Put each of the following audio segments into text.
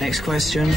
Next question.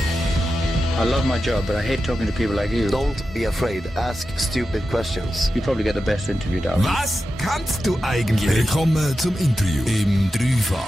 I love my job, but I hate talking to people like you. Don't be afraid. Ask stupid questions. You probably get the best interview down. Was kannst du eigentlich? Willkommen zum Interview im Dreifach.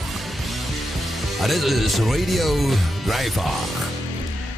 Ah, Das ist Radio Dreifach.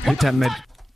Heute haben wir,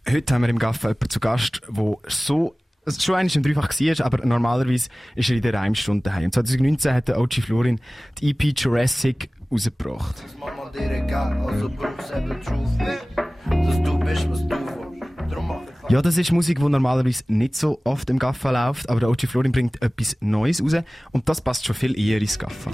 heute haben wir im Gaffa jemanden zu Gast, der so also schon eigentlich im Dreifach war, aber normalerweise ist er in der Reimstunde daheim. Und 2019 hat der OG Florin die EP Jurassic rausgebracht. Mama dir egal, also brauchst du den Truth nicht. Dass du bist, was du willst. Drum mach ich Ja, das ist Musik, die normalerweise nicht so oft im Gaffa läuft, aber der OG Florin bringt etwas Neues raus und das passt schon viel eher ins Gaffa.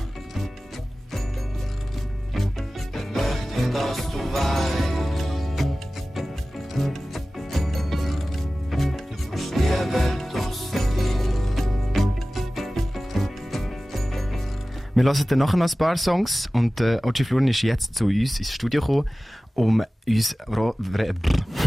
Wir hören dann nachher noch ein paar Songs und äh, OG Florin ist jetzt zu uns ins Studio gekommen, um uns ro- re-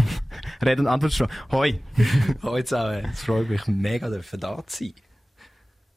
Rede und Antwort zu. Hoi! Hallo zusammen, es freut mich mega, dürfen da zu sein.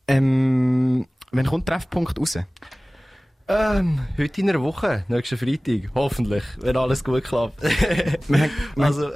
Ähm, wann kommt der Treffpunkt raus? Ähm, heute in einer Woche, nächsten Freitag, hoffentlich, wenn alles gut klappt. Also,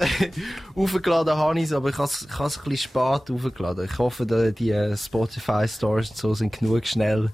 aufgeladen habe ich es, aber ich habe es ich habe es ein bisschen spät aufgeladen. Ich hoffe, die äh, Spotify Stores und so sind genug schnell,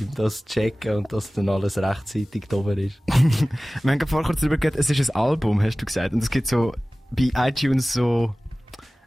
um das checken und dass dann alles rechtzeitig da ist. Wir haben gerade vorher kurz darüber geredet, es ist ein Album, hast du gesagt. Und es gibt so bei iTunes so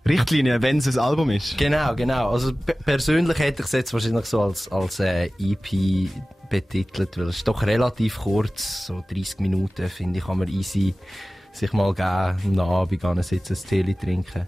Richtlinien, wenn es ein Album ist. Genau, genau. Also pe- persönlich hätte ich es jetzt wahrscheinlich so als, als äh, EP betitelt, weil es ist doch relativ kurz, so 30 Minuten, finde ich, kann man easy sich mal geben, am Abend sitzen, ein Tee trinken.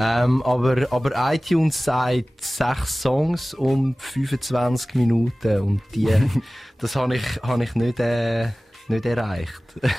Ähm, aber, aber iTunes sagt sechs Songs um 25 Minuten und die, das habe ich, habe ich nicht, äh, nicht erreicht.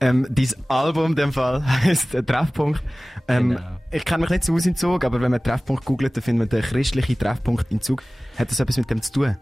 Ähm, dein Album in dem Fall heisst Treffpunkt. Ähm, Genau. Ich kenne mich nicht so aus in Zug, aber wenn man Treffpunkt googelt, dann findet man den christlichen Treffpunkt in Zug. Hat das etwas mit dem zu tun?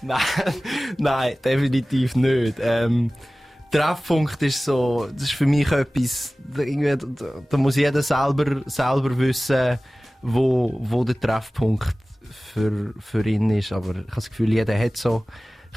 Nein, nein, definitiv nicht. Ähm, Treffpunkt ist so, das ist für mich etwas, da, da, muss jeder selber, selber wissen, wo, wo der Treffpunkt für, für ihn ist. Aber ich habe das Gefühl, jeder hat so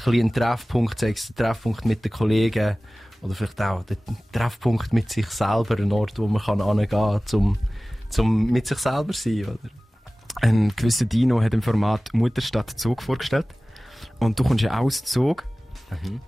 einen Treffpunkt, sei es der Treffpunkt mit den Kollegen oder vielleicht auch der Treffpunkt mit sich selber, ein Ort, wo man kann hingehen kann, um, zum mit sich selber zu sein. Oder? Ein gewisser Dino hat im Format Mutterstadt Zug vorgestellt. Und du kommst ja aus Zug.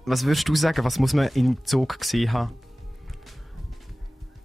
Was würdest du sagen, was muss man in Zug gesehen haben?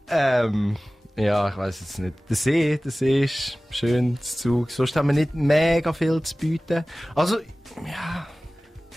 Ähm, ja, ich weiß jetzt nicht. Der See, der See ist schön, das Zug. Sonst haben wir nicht mega viel zu bieten. Also, ja,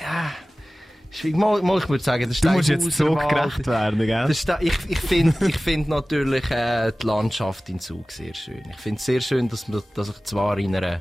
ja. Mal, mal ich würde sagen, der Du musst jetzt Steighauser Zug gerecht Wald- werden, gell? ich ich finde ich find natürlich äh, die Landschaft in Zug sehr schön. Ich finde es sehr schön, dass, man, dass ich zwar in einer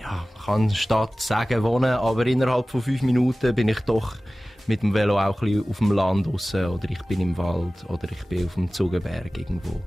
ja, kann Stadt sagen, wohnen, aber innerhalb von fünf Minuten bin ich doch mit dem Velo auch ein bisschen auf dem Land raus oder ich bin im Wald oder ich bin auf dem Zugenberg irgendwo.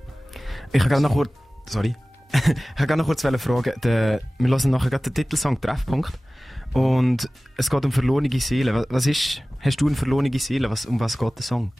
Ich habe noch kurz, sorry, ich habe noch kurz fragen. Der, wir hören nachher gerade den Titelsong Treffpunkt und es geht um verlorene Seelen. Was ist? Hast du eine verlorene Seele? Was, um was geht der Song?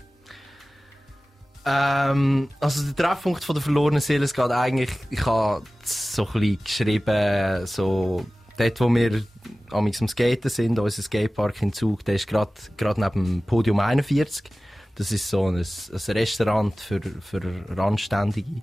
Ähm, also der Treffpunkt von der verlorenen Seele, geht eigentlich, ich habe so ein geschrieben, so, dort wo wir am Skaten sind, unser Skatepark in Zug, der ist gerade neben dem Podium 41. Das ist so ein, ein Restaurant für, für Randständige.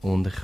Und ich,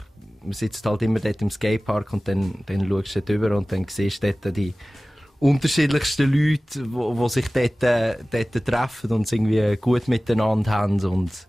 man sitzt halt immer dort im Skatepark und dann, dann schaust du dort rüber und dann siehst du dort die unterschiedlichsten Leute, die sich dort, dort treffen und es irgendwie gut miteinander haben und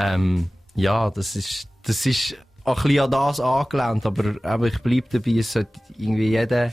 ähm, ja, das ist, das ist ein bisschen an das angelehnt, aber, aber ich bleibe dabei, es irgendwie jeder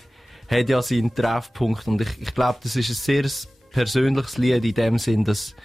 hat ja seinen Treffpunkt und ich, ich glaube, das ist ein sehr persönliches Lied in dem Sinn, dass,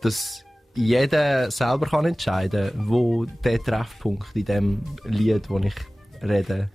dass jeder selber kann entscheiden wo der Treffpunkt in dem Lied, wo ich rede,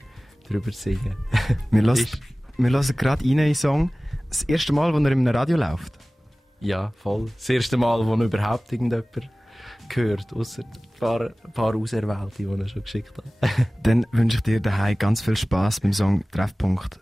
drüber singe. Wir hören, gerade rein in den Song. Das erste Mal, wo er im Radio läuft. Ja, voll. Das erste Mal, wo überhaupt irgendjemand gehört, außer ein paar, ein paar Auserwählte, die er schon geschickt hat. Dann wünsche ich dir daheim ganz viel Spaß beim Song Treffpunkt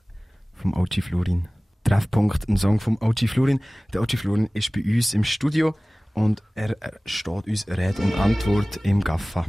vom OG Florin. Treffpunkt, ein Song vom OG Florin. Der OG Florin ist bei uns im Studio und er, er steht uns Rede und Antwort im Gaffa.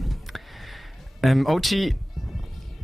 Ähm, OG,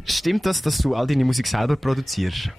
stimmt das, dass du all deine Musik selber produzierst?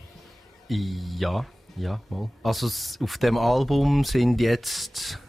Ja, ja, mal. Also auf dem Album sind jetzt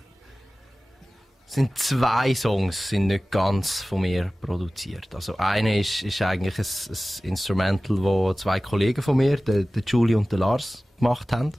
sind zwei Songs sind nicht ganz von mir produziert. Also eine ist, ist eigentlich ein, ein Instrumental, wo zwei Kollegen von mir, der, der Julie und der Lars, gemacht haben.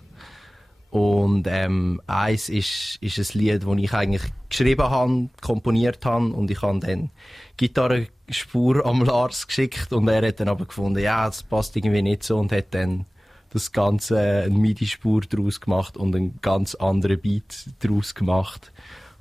Und ähm, eins ist, ist ein Lied, das ich eigentlich geschrieben habe, komponiert habe und ich habe dann Gitarrenspur am Lars geschickt und er hat dann aber gefunden, ja, das passt irgendwie nicht so und hat dann das Ganze eine MIDI-Spur daraus gemacht und einen ganz anderen Beat daraus gemacht.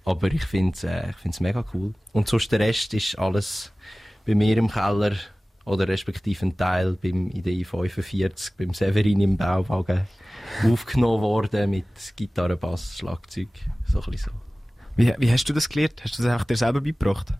Aber ich finde es äh, ich find's mega cool. Und sonst der Rest ist alles bei mir im Keller oder respektive ein Teil beim IDI 45 beim Severin im Bauwagen aufgenommen worden mit Gitarre, Bass, Schlagzeug, so ein so. Wie, wie hast du das gelernt? Hast du das einfach dir selber beigebracht?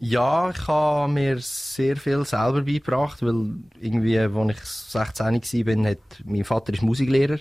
Ja, ich habe mir sehr viel selber beigebracht, weil irgendwie, als ich 16 war, hat mein Vater ist Musiklehrer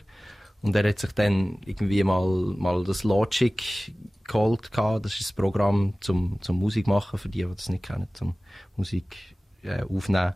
und er hat sich dann irgendwie mal, mal das Logic geholt. Das ist ein Programm zum, zum Musik machen, für die, die das nicht kennen, zum Musik äh, aufnehmen.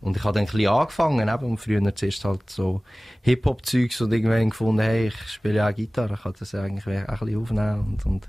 Und ich habe dann ein bisschen angefangen, eben, früher zuerst halt so Hip-Hop-Zeugs und irgendwann gefunden, hey, ich spiele ja auch Gitarre, ich kann das eigentlich auch ein bisschen aufnehmen. Und, und,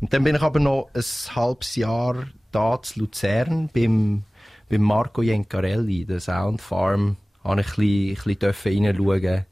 und dann bin ich aber noch ein halbes Jahr da zu Luzern beim, beim Marco Jencarelli, der Sound Farm, habe ich ein bisschen, ein bisschen reinschauen,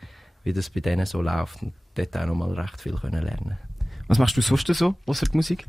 wie das bei denen so läuft und dort auch noch mal recht viel können lernen. Was machst du sonst so, außer die Musik?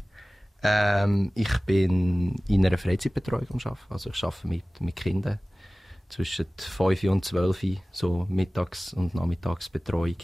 Ähm, ich bin in einer Freizeitbetreuung am Arbeiten. Also ich arbeite mit, mit Kindern zwischen 5 und 12, so Mittags- und Nachmittagsbetreuung.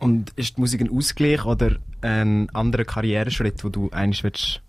Und ist die Musik ein Ausgleich oder ein anderer Karriereschritt, den du eigentlich willst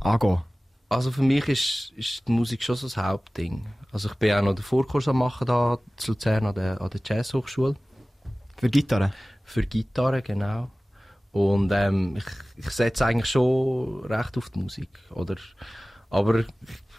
angehen Also für mich ist, ist die Musik schon so das Hauptding. Also ich bin auch noch den Vorkurs am machen da zu Luzern an der, an der Jazzhochschule. Für Gitarre? Für Gitarre, genau. Und ähm, ich, ich setze eigentlich schon recht auf die Musik. Oder, aber ich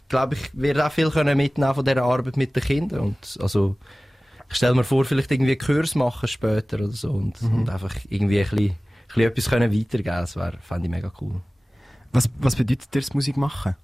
glaube, ich werde auch viel können mitnehmen von dieser Arbeit mit den Kindern. Und, also, ich stelle mir vor, vielleicht irgendwie Kurs machen später oder so und, mhm. und einfach irgendwie ein bisschen, ein bisschen etwas können weitergeben Das wäre, fände ich mega cool. Was, was bedeutet dir das Musik machen?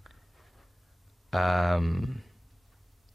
Ähm,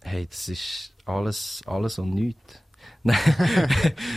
hey, das ist alles, alles und nichts. Nein,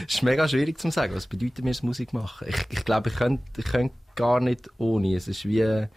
es ist mega schwierig zu sagen. Was bedeutet mir das Musik machen? Ich, ich glaube, ich könnte, ich könnte gar nicht ohne. Es ist wie,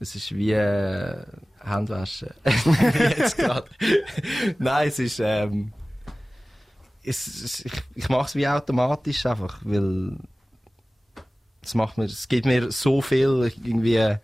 es ist wie äh, Handwaschen. Jetzt gerade. Nein, es ist, ähm, es, ich, ich mache es wie automatisch einfach, weil es macht mir, es gibt mir so viel irgendwie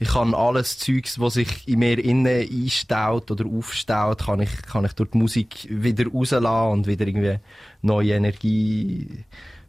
ich kann alles Zeugs, was sich in mir innen einstaut oder aufstaut, kann ich, kann ich durch die Musik wieder rauslassen und wieder irgendwie neue Energie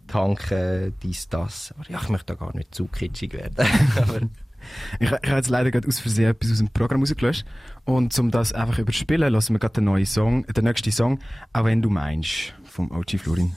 tanken, dies, das. Aber ja, ich möchte da gar nicht zu kitschig werden. ich, ich habe jetzt leider gerade aus Versehen etwas aus dem Programm rausgelöscht. Und um das einfach überspielen, lassen wir gerade den neuen Song, den nächsten Song, auch wenn du meinst, vom OG Florin.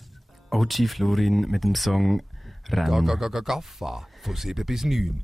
OG Florin mit dem Song Renn. Gaffa, von 7 bis 9.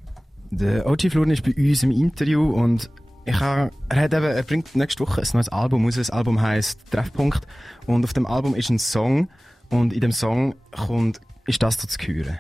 Der OG Florin ist bei uns im Interview und ich habe, er, hat eben, er bringt nächste Woche ein neues Album raus. Das Album heißt Treffpunkt und auf dem Album ist ein Song und in dem Song kommt, ist das zu hören.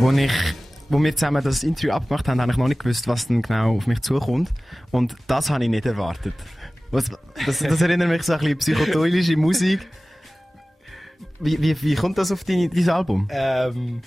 Wo ich wo wir zusammen das Interview abgemacht haben, habe ich noch nicht gewusst, was denn genau auf mich zukommt. Und das habe ich nicht erwartet. Was, das, das erinnert mich so ein bisschen psychotonische Musik. Wie, wie, wie kommt das auf dein, dein Album? Ähm,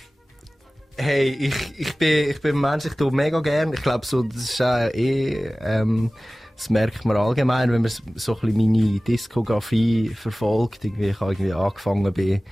hey, ich, ich, bin, ich bin ein Mensch, ich tue mega gern. Ich glaube, so, das ist auch eh, ähm, das merkt man allgemein, wenn man so ein bisschen meine Diskografie verfolgt. Irgendwie, ich habe irgendwie angefangen bei,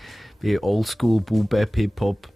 bei Oldschool, Boom-Bap, Hip-Hop.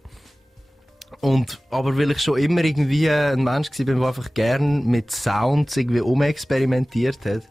Und, aber weil ich schon immer irgendwie ein Mensch war, der einfach gern mit Sounds irgendwie umexperimentiert hat,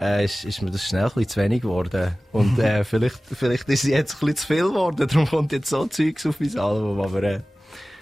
äh, ist, ist mir das schnell ein bisschen zu wenig geworden. Und äh, vielleicht, vielleicht ist es jetzt ein bisschen zu viel geworden, darum kommt jetzt so Zeugs auf mein Album. Aber äh,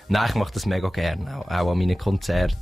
nein, ich mache das mega gerne, auch, auch an meinen Konzerten.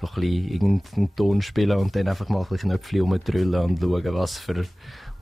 So ein bisschen irgendeinen Ton spielen und dann einfach mal ein bisschen Knöpfchen rumdrüllen und schauen, was für,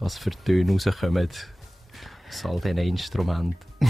was für Töne rauskommen aus all diesen Instrumenten.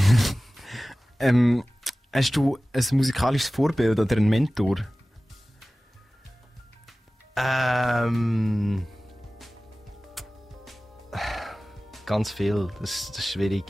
ähm, hast du ein musikalisches Vorbild oder einen Mentor? Ähm ganz viel. Das, das, ist schwierig.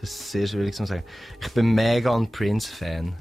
Das ist sehr schwierig zu sagen. Ich bin mega ein Prince-Fan.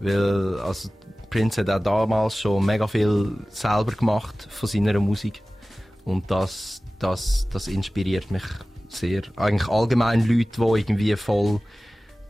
Weil, also, Prince hat auch damals schon mega viel selber gemacht von seiner Musik. Und das, das, das inspiriert mich sehr. Eigentlich allgemein Leute, die irgendwie voll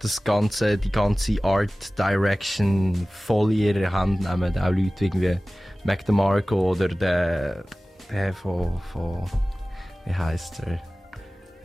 das ganze, die ganze Art Direction voll in ihre Hand nehmen. Auch Leute wie irgendwie Mac DeMarco oder der, der von, von wie heißt er?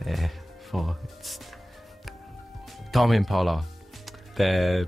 Der von jetzt, Tommy Impala. Der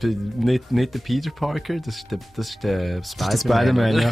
P- nicht, nicht der Peter Parker, das ist der, das ist der Spider-Man. Spider-Man, ja.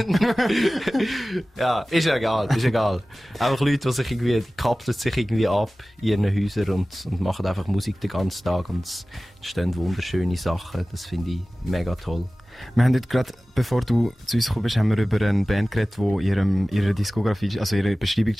Ja, ist egal, ist egal. Einfach Leute, die sich irgendwie, die kapseln sich irgendwie ab in ihren Häusern und, und machen einfach Musik den ganzen Tag und es entstehen wunderschöne Sachen. Das finde ich mega toll. Wir haben jetzt gerade, bevor du zu uns gekommen bist, haben wir über eine Band geredet, die ihrem, ihre Diskografie, also ihre Beschreibung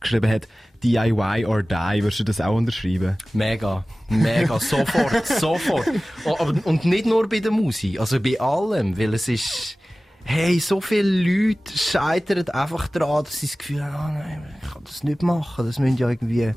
geschrieben hat, DIY or Die. Würdest du das auch unterschreiben? Mega, mega, sofort, sofort. Oh, aber, und nicht nur bei der Musik, also bei allem, weil es ist, hey, so viele Leute scheitern einfach daran, dass sie das Gefühl haben, ah, nein, ich kann das nicht machen, das müssen ja irgendwie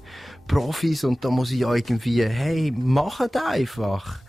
Profis und da muss ich ja irgendwie, hey, machet einfach.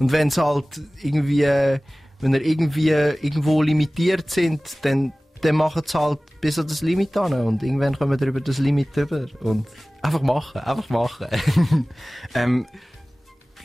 Und wenn es halt irgendwie, wenn er irgendwie irgendwo limitiert sind, dann, dann machen sie halt bis an das Limit an und irgendwann kommen wir über das Limit drüber und einfach machen, einfach machen. Ähm,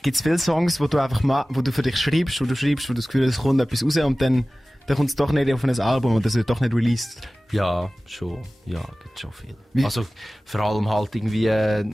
Gibt es viele Songs, wo du einfach ma wo du für dich schreibst, wo du schreibst, wo du das Gefühl hast, es kommt etwas raus und dann, dann kommt es doch nicht auf ein Album und das wird doch nicht released? Ja, schon. Ja, gibt schon viel. Wie- Also vor allem halt irgendwie, äh,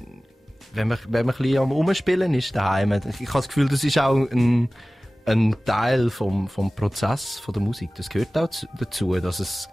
wenn man, wenn man ein bisschen am Umspielen ist daheim. Ich habe das Gefühl, das ist auch ein, ein Teil vom, vom Prozess von der Musik. Das gehört auch zu- dazu, dass es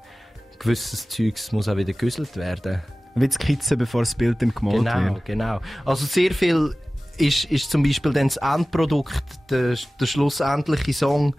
gewisses Zeugs muss auch wieder gegüsselt werden. Wie die Skizze, bevor das Bild dann gemalt Genau, wird. genau. Also sehr viel ist, ist zum Beispiel dann das Endprodukt, der, der schlussendliche Song,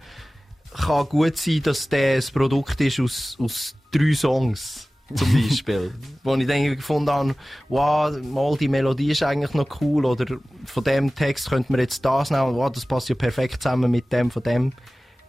kann gut sein, dass der das Produkt ist aus, aus drei Songs. Zum Beispiel. wo ich dann gefunden habe, wow, mal die Melodie ist eigentlich noch cool oder von dem Text könnte man jetzt das nehmen, wow, das passt ja perfekt zusammen mit dem von dem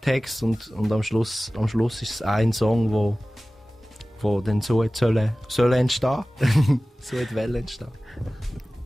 Text und, und am Schluss, am Schluss ist es ein Song, wo, wo dann so jetzt soll, soll entstehen. so hat Welle entstehen.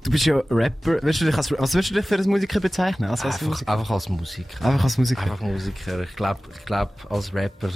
Du bist ja Rapper. Willst du dich als, was würdest du dich für einen Musiker bezeichnen? Also als Einfach, Musiker? einfach als Musiker. Einfach als Musiker. Einfach Musiker. Ich glaube, ich glaub, als Rapper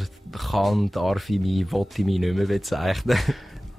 kann, darf ich mich, will ich mich nicht mehr bezeichnen.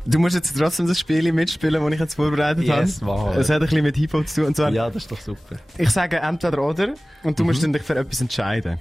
Du musst jetzt trotzdem das Spiel mitspielen, das ich jetzt vorbereitet Yes, habe. Es hat ein bisschen mit Hip-Hop zu tun. Und zwar, ja, das ist doch super. ich sage entweder oder und du musst dann dich für etwas entscheiden.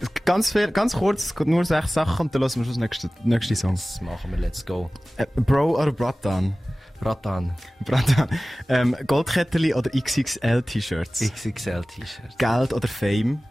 Geht Ganz, viel, ganz kurz, es geht nur sechs Sachen und dann lassen wir schon das nächste, nächste Song. Das machen wir, let's go. Äh, Bro oder Bratan? Ratan, Bratan. Ähm, Goldketteli oder XXL-T-Shirts? XXL-T-Shirt. Geld oder Fame?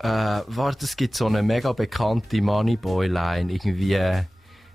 Äh, warte, es gibt so eine mega bekannte Moneyboy-Line. Irgendwie,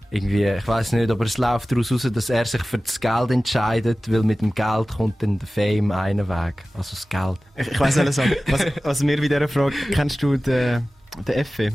irgendwie, ich weiß nicht, aber es läuft daraus raus, dass er sich für das Geld entscheidet, weil mit dem Geld kommt dann der Fame einen Weg. Also das Geld. Ich, ich weiss alles sagen. Was, was mir bei dieser Frage, kennst du den, den Effe?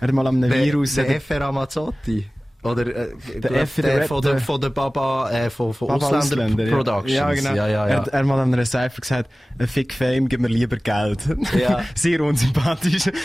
Er hat mal am Virus... Der, er- der F.R. Ramazzotti. Oder äh, Der F, der der von der, der- von der Baba, äh, von, von Papa Ausländer, Ausländer, ja. Productions. Ja, genau. Ja, ja, Er ja. hat er mal an einer Cypher gesagt, ein Fick Fame, gib mir lieber Geld. Ja. Sehr unsympathisch.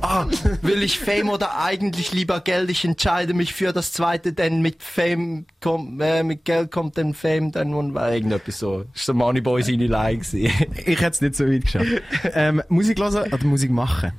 Ah, will ich Fame oder eigentlich lieber Geld? Ich entscheide mich für das zweite, denn mit Fame kommt, äh, mit Geld kommt dann Fame, dann und irgendetwas so. War so Moneyboy seine Line. gewesen. ich hätte es nicht so weit geschafft. ähm, Musik hören oder Musik machen?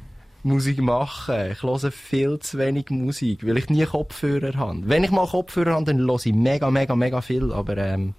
Musik machen. Ich höre viel zu wenig Musik, weil ich nie Kopfhörer habe. Wenn ich mal Kopfhörer habe, dann höre ich mega, mega, mega viel, aber ähm,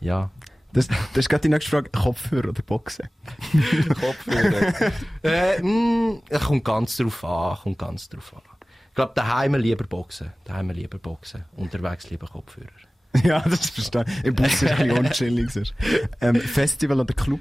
ja. Das, das ist gerade die nächste Frage. Kopfhörer oder Boxen? Kopfhörer. äh, mh, es kommt ganz drauf an, kommt ganz drauf an. Ich glaube, daheim lieber Boxen. Daheim lieber Boxen. Unterwegs lieber Kopfhörer. ja, das ist verstanden. Im Bus ist ein bisschen unchillig. Ähm, Festival oder Club?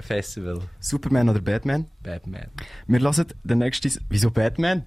Festival. Superman oder Batman? Batman. Wir hören den nächsten... Wieso Batman?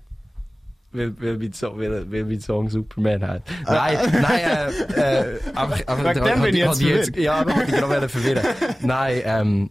Weil, weil, mein Song, weil, weil mein Song Superman hat. Nein, nein, äh, äh, einfach, einfach, Wegen dem bin ich jetzt hat Ja, aber ich gerade verwirren. Nein, ähm,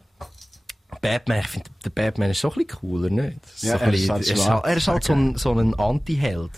Batman, ich finde, der Batman ist so ein bisschen cooler, nicht? Ja, so er ist bisschen- halt er ist halt, er ist halt so ein, so ein Anti-Held.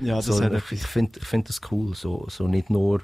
Ja, so, ich ich finde ich find das cool, so, so nicht nur,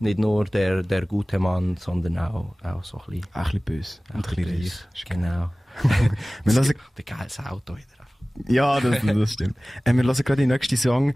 nicht nur der, der gute Mann, sondern auch, auch so ein bisschen, Auch ein bisschen böse. auch ein bisschen böse. Genau. Wir hören, der geiles Auto wieder ja, das, das stimmt. Äh, wir hören gerade den nächsten Song.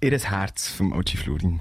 Ihres Herz vom OG Florin.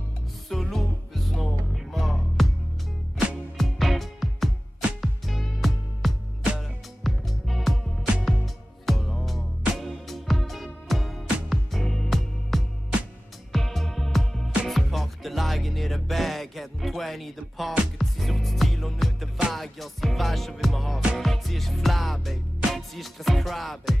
Kein Cry, baby.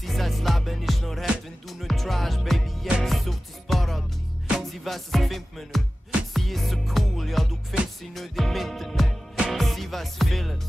Sie sagt, das Leben ist nur hart, wenn du nicht trash, baby. Jetzt sucht sie das Paradies. Sie weiß, es findet man nicht. Sie ist so cool, ja, du findest sie nicht im Internet. Sie weiß vieles,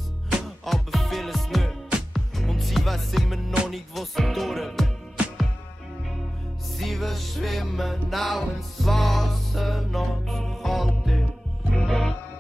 aber vieles nicht. Und sie weiß immer noch nicht, wo sie durch. Sie will schwimmen, auch ins Wasser noch zu kalt ist.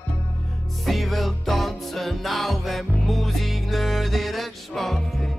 Sie will tanzen, auch wenn Musik nicht ihr Geschmack ist.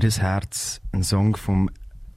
Ihres Herz, ein Song vom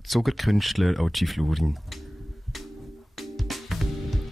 Zuckerkünstler OG Florin.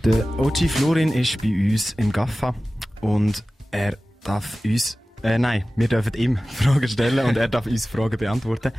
Der OG Florin ist bei uns im Gaffa und er darf uns, äh, nein, wir dürfen ihm Fragen stellen und er darf uns Fragen beantworten.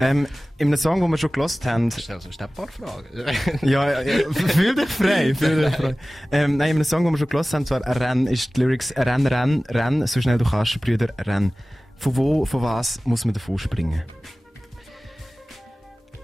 Ähm, in einem Song, den wir schon gelost haben, Stell sonst ein paar Fragen. ja, ja, ja, fühl dich frei, fühl dich frei. Ähm, nein, in einem Song, den wir schon gelost haben, zwar «Renn», ist die Lyrics «Renn, renn, renn, so schnell du kannst, Brüder, renn». Von wo, von was muss man davor springen?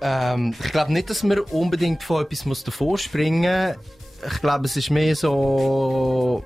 Ähm, ich glaube nicht, dass man unbedingt von etwas muss davor springen muss. Ich glaube, es ist mehr so,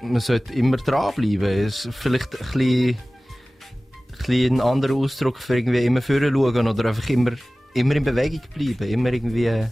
man sollte immer dranbleiben. Es ist vielleicht ein bisschen, ein bisschen ein anderer Ausdruck für irgendwie immer vorher schauen oder einfach immer, immer in Bewegung bleiben. Immer irgendwie. Ähm,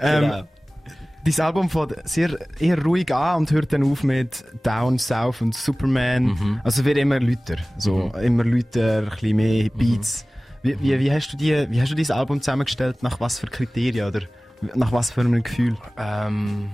Genau. Dein Album fängt sehr eher ruhig an und hört dann auf mit Down, South und Superman. Mhm. Also wird immer lauter. So, immer lauter, ein bisschen mehr Beats. Wie, wie, wie, hast du die, wie hast du dieses Album zusammengestellt? Nach was für Kriterien oder nach was für einem Gefühl? Ähm.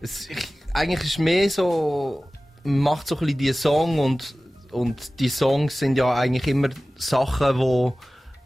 Es, ich, eigentlich ist mehr so, man macht so ein bisschen die Song und, und die Songs sind ja eigentlich immer Sachen, wo,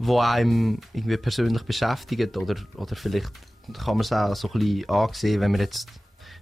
wo einem irgendwie persönlich beschäftigen oder, oder vielleicht kann man es auch so ein bisschen ansehen, wenn man jetzt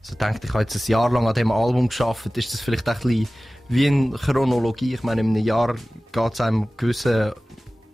so denkt, ich habe jetzt ein Jahr lang an dem Album geschafft, ist das vielleicht auch ein bisschen wie eine Chronologie. Ich meine, in einem Jahr geht es einem gewissen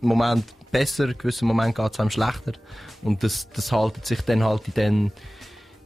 Moment besser, in gewissen Moment geht es einem schlechter. Und das, das haltet sich dann halt in den,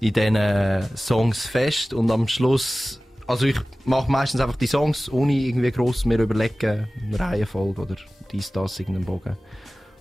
in diesen Songs fest. Und am Schluss also ich mache meistens einfach die Songs, ohne irgendwie gross mir überlegen, eine Reihenfolge oder dies, das, irgendeinen Bogen.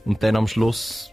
Und dann am Schluss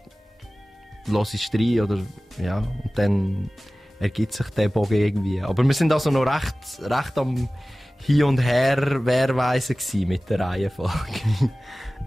lasse ich rein oder, ja, und dann ergibt sich der Bogen irgendwie. Aber wir sind also noch recht, recht am Hin und Her Wehrweisen gewesen mit der Reihenfolge.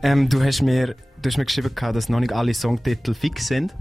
Ähm, du, hast mir, du hast mir geschrieben, dass noch nicht alle Songtitel fix sind.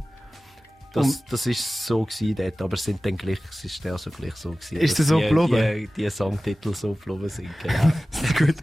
Das, das ist so gewesen dort, aber es sind dann gleich, es ist dann also gleich so gewesen. Ist das so geblieben? Die, die Songtitel so geblieben sind, genau. Gut.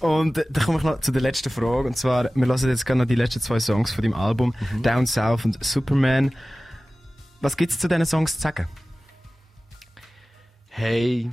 Und äh, dann komme ich noch zu der letzten Frage. Und zwar, wir hören jetzt gerne noch die letzten zwei Songs von deinem Album, Down South und Superman. Was gibt es zu diesen Songs zu sagen? Hey,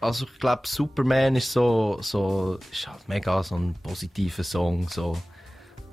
also ich glaube Superman ist so, so ist halt mega so ein positiver Song, so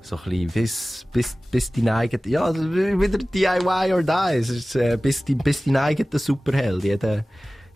so ein bisschen bis, bis, bis dein eigener, ja, also wieder DIY or die, es ist, äh, bis, dein, bis dein eigener Superheld, jeder,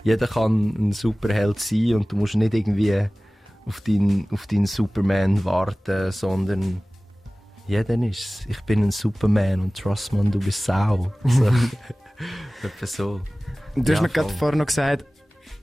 jeder kann ein Superheld sein und du musst nicht irgendwie auf deinen, auf deinen Superman warten, sondern jeder ist Ich bin ein Superman und trust man, du bist Sau. So. Etwa so. Du hast Ja, mir gerade vorher noch gesagt,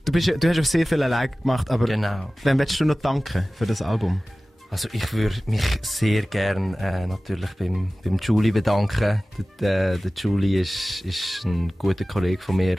du, bist, du hast auch sehr viel allein gemacht, aber Genau. wem willst du noch danken für das Album? Also ich würde mich sehr gern äh, natürlich beim, beim Julie bedanken. Der, der, der Julie ist, ist ein guter Kollege von mir.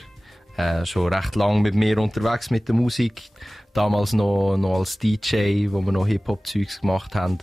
Äh, schon recht lang mit mir unterwegs mit der Musik. Damals noch, noch als DJ, wo wir noch Hip-Hop-Zeugs gemacht haben.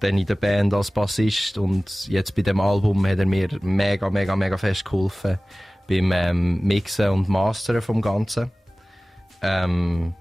Dann in der Band als Bassist und jetzt bei dem Album hat er mir mega, mega, mega fest geholfen. Beim ähm, Mixen und Masteren vom Ganzen. Ähm,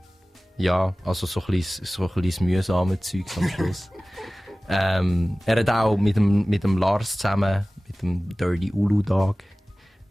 ja, also so ein bisschen, so ein bisschen mühsame Zeugs am Schluss. ähm, er hat auch mit dem, mit dem Lars zusammen, mit dem Dirty Ulu Dog,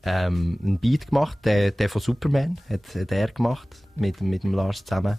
ähm, einen Beat gemacht, der, der von Superman hat, hat er gemacht, mit, mit dem Lars zusammen.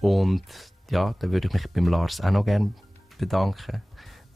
Und ja, da würde ich mich beim Lars auch noch gerne bedanken,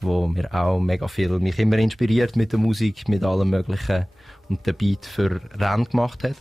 wo mir auch mega viel, mich immer inspiriert mit der Musik, mit allem Möglichen und den Beat für Rennen gemacht hat.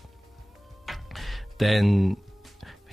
Dann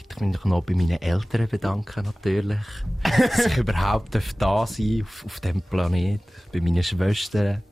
möchte ich mich doch noch bei meinen Eltern bedanken, natürlich. dass ich überhaupt darf da sein auf, auf diesem Planet. Bei meinen Schwestern,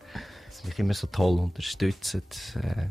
dass sie mich immer so toll unterstützen. Äh,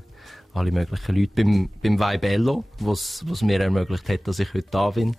alle möglichen Leute. Beim, beim Vibello, was was mir ermöglicht hat, dass ich heute da bin.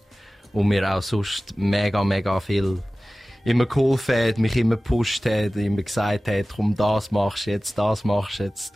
Und mir auch sonst mega, mega viel immer geholfen hat, mich immer gepusht hat, immer gesagt hat, komm, das machst du jetzt, das machst du jetzt.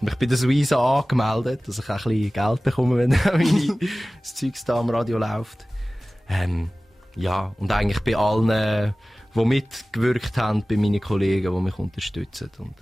Und mich bei der Suiza angemeldet, dass ich auch ein bisschen Geld bekomme, wenn meine, das Zeugs da am Radio läuft. Ähm, ja, und eigentlich bei allen, die mitgewirkt haben, bei meinen Kollegen, die mich unterstützen. Und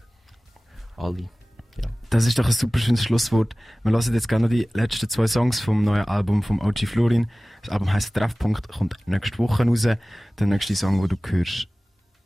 alle. Ja. Das ist doch ein super schönes Schlusswort. Wir hören jetzt gerne die letzten zwei Songs vom neuen Album vom OG Florin. Das Album heisst Treffpunkt, kommt nächste Woche raus. Der nächste Song, den du hörst.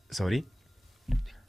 Sorry?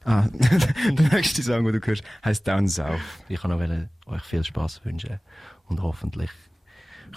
Ah, der nächste Song, den du hörst, heisst Down South. Ich kann noch wollen, euch viel Spaß wünschen. Und hoffentlich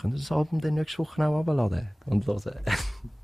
könnt ihr das Album dann nächste Woche auch abladen und hören.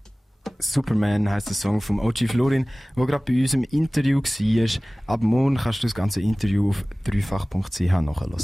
Superman heisst der Song vom OG Florin, der gerade bei uns im Interview war. Ab morgen kannst du das ganze Interview auf dreifach.ch nachhören.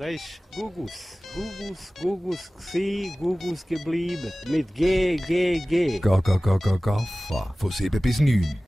Da ist Gugus. Gugus, Gugus gsi, Gugus geblieben. Mit G, G, G. Gaga Gaga Gaffa. Von 7 bis 9.